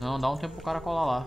Não, dá um tempo pro cara colar lá.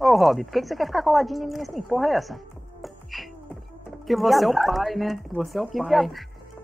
Ô, Rob, por que, que você quer ficar coladinho em mim assim? Porra é essa? Porque você é o pai, né? Você é o Que pai.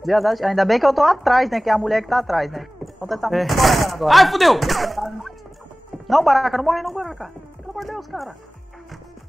Verdade. Ainda bem que eu tô atrás, né? Que é a mulher que tá atrás, né? Então tá muito É. agora. Ai, fudeu! Não, Baraca, não morre não, Baraca. Pelo amor de Deus, cara.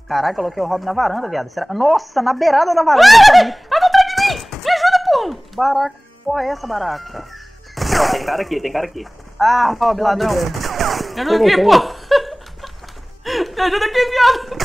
Caralho, coloquei o Rob na varanda, viado. Será... Nossa, na beirada da varanda. Ai, Tá vontade de mim! Me ajuda, porra! Baraca, porra é essa, Baraca? Tem cara aqui, tem cara aqui. Ah, Rob, ladrão. Me ajuda aqui, porra! Me ajuda aqui, viado!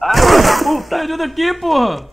Ai, filho da Me puta! ajuda aqui, porra!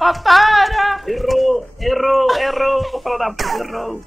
Otária! Errou, errou, errou, fala da puta, errou.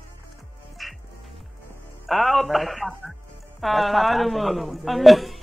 Ah, Vai otário. te matar. Caralho, matar, mano.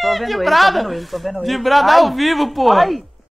Tô vendo ele, tô Quebrada. vendo ele, tô vendo ele. De brada ao vivo, porra! Ai,